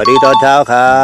วัสดีตอนเช้าครั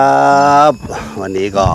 บ วันนี้ก็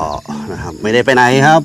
นะครับไม่ได้ไปไหนครับ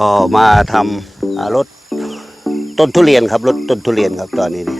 ก็มาทำรถต้นทุเรียนครับรถต้นทุเรียนครับตอนนี้นี่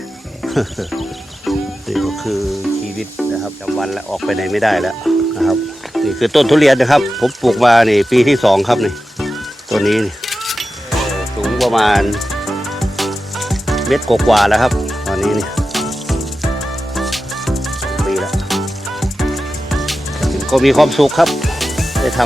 นี่ก็คือชีวิตนะครับจำวันแล้วออกไปไหนไม่ได้แล้วนะครับนี่คือต้นทุเรียนนะครับ ผมปลูกมานี่ปีที่สองครับนี่ตัวนี้นี่สูงประมาณเมตรกว่าแล้วครับ ตอนนี้นี่ ก็มีความสุขครับ ได้ท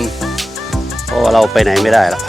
ำเพราะว่าเราไปไหนไม่ได้ละ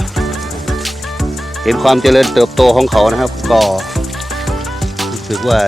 เห็นความเจริญเติบโตของเขานะครับ ก็รู้สึกว่า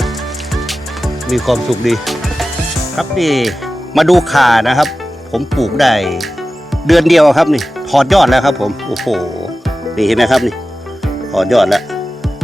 มีความสุขดี ครับนี่มาดูข่านะครับ ผมปลูกได้เดือนเดียวครับนี่ถอดยอดแล้วครับ ผมโอ้โหนี่เห็นไหมครับนี่ถอดยอดแล้ว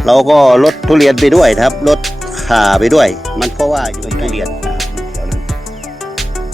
เราก็ลดทุเรียนไปด้วยครับลดข่าไปด้วย มันเพราะว่าอยู่ในทุเรียน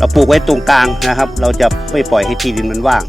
เราปลูกไว้ตรงกลางนะครับ เราจะไม่ปล่อยให้ที่ดินมันว่าง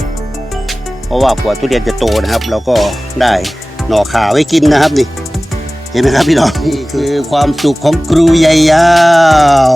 เพราะว่ากว่าทุเรียนจะโตนะครับ เราก็ได้หน่อขาไว้กินนะครับนี่ เห็นไหมครับพี่น้องนี่คือความสุขของครูใหญ่ยาว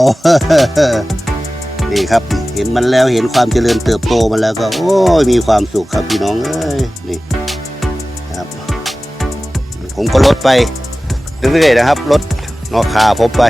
นี่ครับเห็นมันแล้วเห็นความเจริญเติบโตมันแล้วก็ โอ้ยมีความสุขครับพี่น้องเอ้ยนี่ครับ ผมก็ลดไปเรื่อยๆนะครับลดหน่อขาผมไป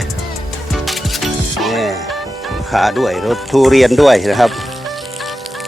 ขาด้วยรถทุเรียนด้วยนะครับ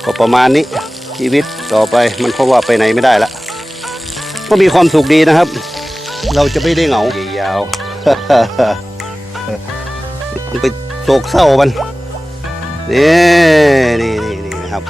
ก็ประมาณนี้ชีวิตต่อไปมันเพราะว่าไปไหนไม่ได้ละก็มีความสุขดีนะครับ เราจะไม่ได้เหงายาวมันไปโศกเศร้ามันนี่นี่นี่นี่นะครับ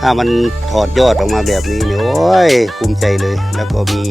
ถ้ามันถอดยอดออกมาแบบนี้เนี่ยโอ้ยภูมิใจเลย แล้วก็มี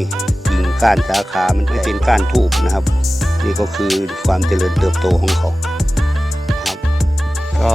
กิ่งก้านสาขา มันไม่เป็นก้านทูบนะครับ นี่ก็คือความเจริญเติบโตของเขา ก็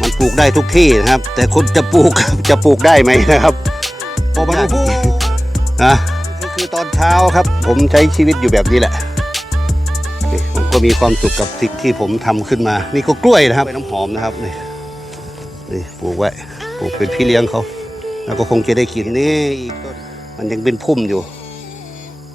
มันปลูกได้ทุกที่นะครับ แต่คนจะปลูกจะปลูกได้ไหมนะครับพอมาดูนะก็คือตอนเช้าครับ ผมใช้ชีวิตอยู่แบบนี้แหละนี่ผมก็มีความสุขกับสิ่งที่ผมทำขึ้นมา นี่ก็กล้วยนะครับเป็นน้ำหอมนะครับนี่นี่ปลูกไว้ปลูกเป็นพี่เลี้ยงเขาแล้วก็คงจะได้กินนี่อีกต้นมันยังเป็นพุ่มอยู่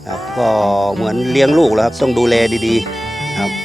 ครับก็เหมือนเลี้ยงลูกแล้วครับต้องดูแลดีๆนะครับอ่า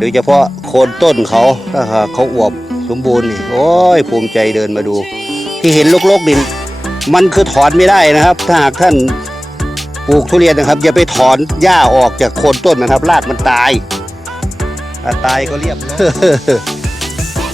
โดยเฉพาะโคนต้นเขาถ้าหากเขาอวบสมบูรณ์นี่โอ้ยภูมิใจเดินมาดู ที่เห็นลกๆดิน มันคือถอนไม่ได้นะครับ ถ้าหากท่านปลูกทุเรียนนะครับ อย่าไปถอนหญ้าออกจากโคนต้นนะครับรากมันตายาตายก็เรียบ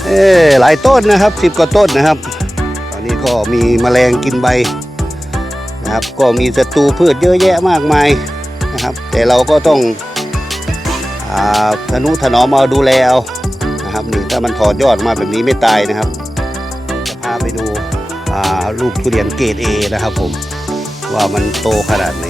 เออหลายต้นนะครับสิบกว่าต้นนะครับ ตอนนี้ก็มีแมลงกินใบนะครับ ก็มีศัตรูพืชเยอะแยะมากมายนะครับ แต่เราก็ต้อง ธนุถนอมเอาดูแลเอานะครับนี่ถ้ามันถอดยอดมาแบบนี้ไม่ตายนะครับจะพาไปดูลูกทุเรียนเกรดเอนะครับผมว่ามันโตขนาดไหน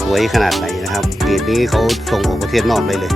สวยขนาดไหนนะครับเกรดนี้เขาส่งออกประเทศนอกได้เลย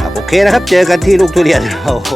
ครับโอเคนะครับ เจอกันที่ลูกทุเรียนโอ้โห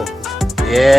เย้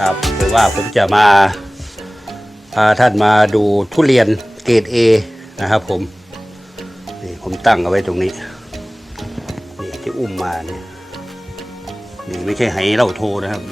ครับคือว่าผมจะมาพาท่านมาดูทุเรียนเกรดเอนะครับผมนี่ผมตั้งเอาไว้ตรงนี้ ที่อุ้มมาเนี่ยนี่ไม่ใช่ไหเล่าโทนะครับ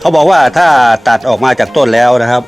เขาบอกว่าถ้าตัดออกมาจากต้นแล้วนะครับ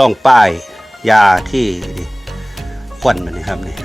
ต้องป้ายยาที่ควันมันนะครับนี่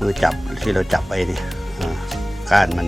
มือจับที่เราจับไปนี่ก้านมัน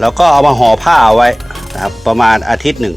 แล้วก็เอามาห่อผ้าเอาไว้นะครับ ประมาณอาทิตย์หนึ่ง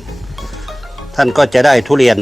ท่านก็จะได้ทุเรียน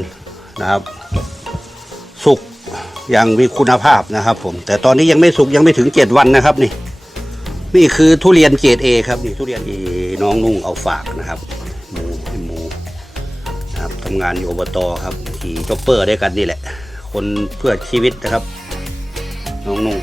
นะครับ อย่างมีคุณภาพนะครับ ผม แต่ตอนนี้ยังไม่สุกยังไม่ถึงเจ็ดวันนะครับนี่ นี่คือทุเรียนเกรดเอครับนี่ทุเรียนที่น้องนุ่งเอาฝากนะครับหมูให้หมูนะครับทำงานอยู่อบตครับขี่จ็อปเปอร์ด้วยกันนี่แหละ คนเพื่อชีวิตนะครับ น้องนุ่ง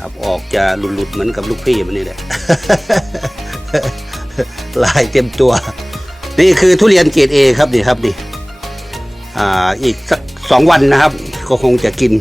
ครับออกจะหลุดๆเหมือนกับลูกพี่มันนี่แหละลายเต็มตัว นี่คือทุเรียนเกรดเอครับนี่ครับนี่อ่าอีกสักสองวันนะครับ ก็คงจะกิน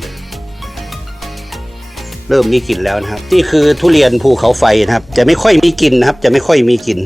เริ่มมีกลิ่นแล้วนะครับ นี่คือทุเรียนภูเขาไฟนะครับ จะไม่ค่อยมีกลิ่นนะครับ จะไม่ค่อยมีกลิ่น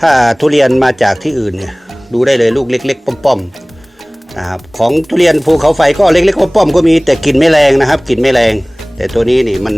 ถ้าทุเรียนมาจากที่อื่นเนี่ย ดูได้เลยลูกเล็ก ๆ ป้อมๆนะครับของทุเรียนภูเขาไฟก็เล็ก ๆ ป้อมๆก็มีแต่กลิ่นไม่แรงนะครับกลิ่นไม่แรง แต่ตัวนี้นี่มัน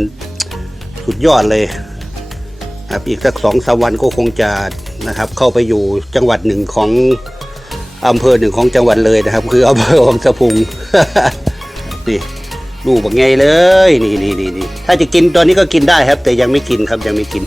สุดยอดเลยครับอีกสักสองสามวันก็คงจะนะครับ เข้าไปอยู่จังหวัดหนึ่งของ อำเภอหนึ่งของจังหวัดเลยนะครับ คืออำเภอวังสะพุงนี่ดูบักไงเลย นี่นี่นี่นี่ถ้าจะกินตัวนี้ก็กินได้ครับ แต่ยังไม่กินครับยังไม่กิน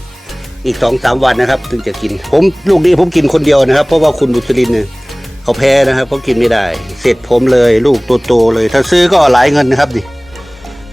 อีกสองสามวันนะครับ ถึงจะกิน ผมลูกนี้ผมกินคนเดียวนะครับ เพราะว่าคุณบุษรินเนี่ยเขาแพ้นะครับเขากินไม่ได้ เสร็จผมเลย ลูกโตๆเลย ถ้าซื้อก็หลายเงินนะครับดิ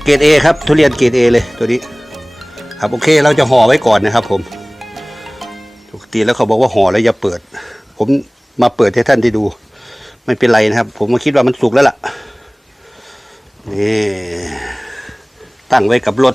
เกรดเอครับทุเรียนเกรดเอเลยตัวนี้ ครับโอเค เราจะห่อไว้ก่อนนะครับ ผมปกติแล้วเขาบอกว่าห่อแล้วอย่าเปิด ผม มาเปิดให้ท่านได้ดู ไม่เป็นไรนะครับ ผมมาคิดว่ามันสุกแล้วล่ะนี่ตั้งไว้กับรถ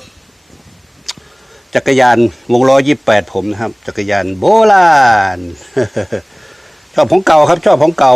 จักรยานวงล้อยี่แปดผมนะครับ จักรยานโบราณชอบของเก่าครับ ชอบของเก่า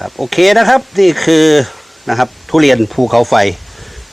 ครับ โอเคนะครับ นี่คือนะครับ ทุเรียนภูเขาไฟ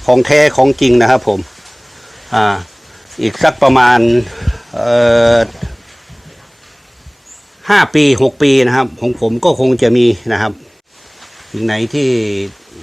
ของแท้ของจริงนะครับ ผม อ่า อีกสักประมาณ เอ่อ ห้าปีหกปีนะครับ ของผมก็คงจะมีนะครับสิ่งไหนที่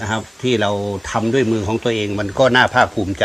นะครับที่เราทำด้วยมือของตัวเองมันก็น่าภาคภูมิใจ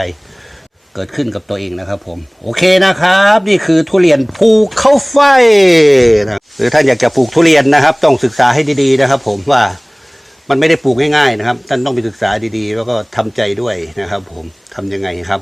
เกิดขึ้นกับตัวเองนะครับ ผม โอเคนะครับ นี่คือทุเรียนภูเขาไฟนะหรือท่านอยากจะปลูกทุเรียนนะครับ ต้องศึกษาให้ดีๆนะครับ ผมว่ามันไม่ได้ปลูกง่ายๆนะครับ ท่านต้องไปศึกษาดีๆ แล้วก็ทำใจด้วยนะครับ ผมทำยังไงครับ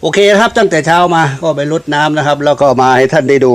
โอเคนะครับ ตั้งแต่เช้ามาก็ไปรดน้ำนะครับ แล้วก็มาให้ท่านได้ดู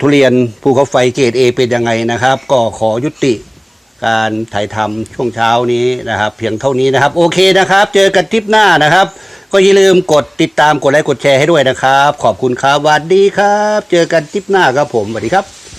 ทุเรียนภูเขาไฟเกรดเอเป็นยังไงนะครับ ก็ขอยุติการถ่ายทำช่วงเช้านี้นะครับ เพียงเท่านี้นะครับ โอเคนะครับ เจอกันทริปหน้านะครับ ก็อย่าลืมกดติดตามกดไลค์กดแชร์ให้ด้วยนะครับ ขอบคุณครับสวัสดีครับ เจอกันทริปหน้าครับผมสวัสดีครับ